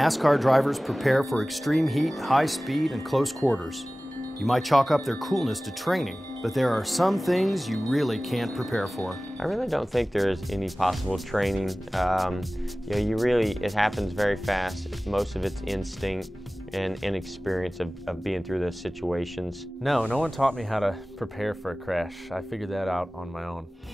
NASCAR drivers prepare for extreme heat, high speed, and close quarters. You might chalk up their coolness to training, but there are some things you really can't prepare for. I really don't think there is any possible training. Um, you know, you really, it happens very fast. Most of it's instinct and inexperience of, of being through those situations. No, no one taught me how to prepare for a crash. I figured that out on my own.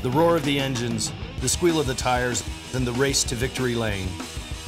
The roar of the engines, the squeal of the tires, and the race to victory lane.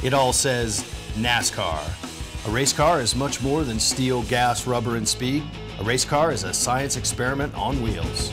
It all says NASCAR. A race car is much more than steel, gas, rubber, and speed. A race car is a science experiment on wheels.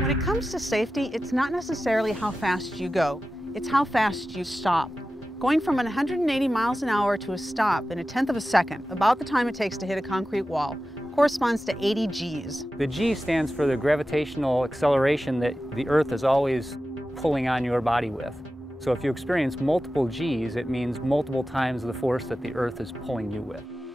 When it comes to safety, it's not necessarily how fast you go, it's how fast you stop. Going from 180 miles an hour to a stop in a tenth of a second, about the time it takes to hit a concrete wall, corresponds to 80 Gs. The G stands for the gravitational acceleration that the Earth is always pulling on your body with. So if you experience multiple Gs, it means multiple times the force that the Earth is pulling you with.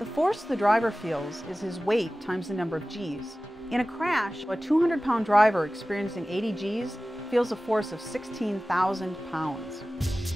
The force the driver feels is his weight times the number of Gs. In a crash, a 200 pound driver experiencing 80 Gs feels a force of 16,000 pounds.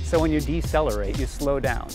So when you decelerate, you slow down.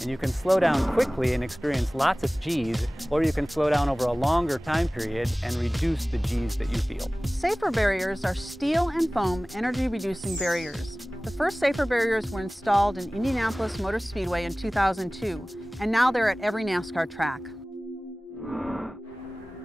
And you can slow down quickly and experience lots of Gs, or you can slow down over a longer time period and reduce the Gs that you feel. Safer barriers are steel and foam energy reducing barriers. The first safer barriers were installed in Indianapolis Motor Speedway in 2002, and now they're at every NASCAR track.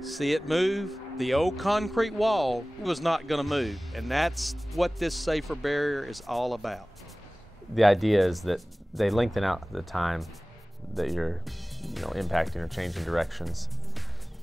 See it move? The old concrete wall was not going to move, and that's what this safer barrier is all about. The idea is that they lengthen out the time that you're you know, impacting or changing directions.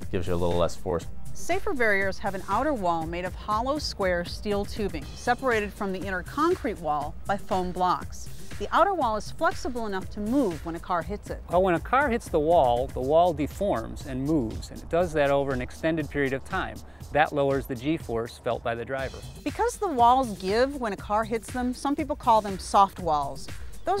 It gives you a little less force. Safer barriers have an outer wall made of hollow square steel tubing separated from the inner concrete wall by foam blocks. The outer wall is flexible enough to move when a car hits it. Well, when a car hits the wall, the wall deforms and moves, and it does that over an extended period of time. That lowers the G-force felt by the driver. Because the walls give when a car hits them, some people call them soft walls. Those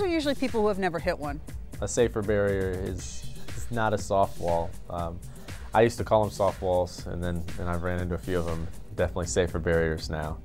are usually people who have never hit one. A safer barrier is, is not a soft wall. Um, I used to call them soft walls, and then and I've ran into a few of them. Definitely safer barriers now.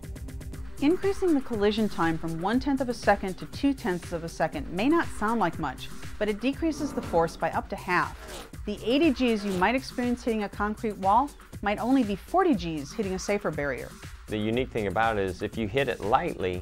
Increasing the collision time from one tenth of a second to two tenths of a second may not sound like much, but it decreases the force by up to half. The 80 Gs you might experience hitting a concrete wall might only be 40 Gs hitting a safer barrier. The unique thing about it is if you hit it lightly,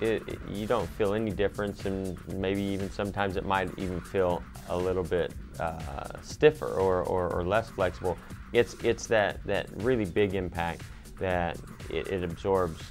it, you don't feel any difference and maybe even sometimes it might even feel a little bit uh, stiffer or, or, or, less flexible. It's, it's that, that really big impact that it, it absorbs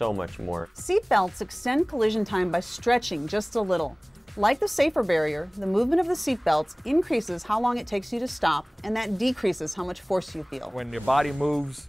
so much more. Seat belts extend collision time by stretching just a little. Like the safer barrier, the movement of the seat belts increases how long it takes you to stop, and that decreases how much force you feel. When your body moves,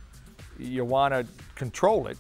you want to control it,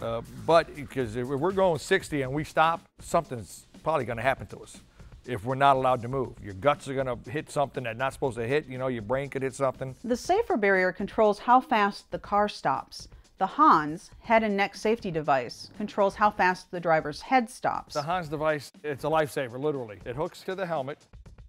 uh, but because if we're going 60 and we stop, something's probably going to happen to us if we're not allowed to move. Your guts are going to hit something that's not supposed to hit. You know, your brain could hit something. The safer barrier controls how fast the car stops. The Hans head and neck safety device controls how fast the driver's head stops. The Hans device, it's a lifesaver, literally. It hooks to the helmet.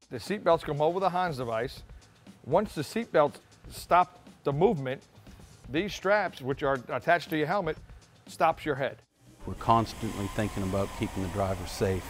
The seat belts come over the Hans device. Once the seat belts stop the movement, these straps, which are attached to your helmet, stops your head. We're constantly thinking about keeping the driver safe.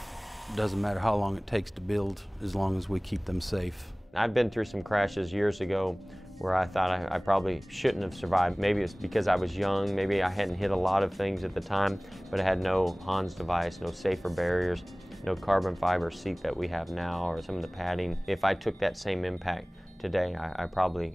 It doesn't matter how long it takes to build, as long as we keep them safe. I've been through some crashes years ago where I thought I, I, probably shouldn't have survived. Maybe it's because I was young, maybe I hadn't hit a lot of things at the time, but I had no Hans device, no safer barriers, no carbon fiber seat that we have now, or some of the padding. If I took that same impact today, I, I probably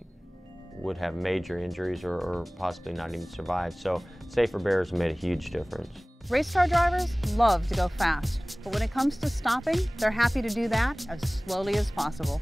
would have major injuries or, or, possibly not even survive. So safer barriers made a huge difference. Race car drivers love to go fast, but when it comes to stopping, they're happy to do that as slowly as possible.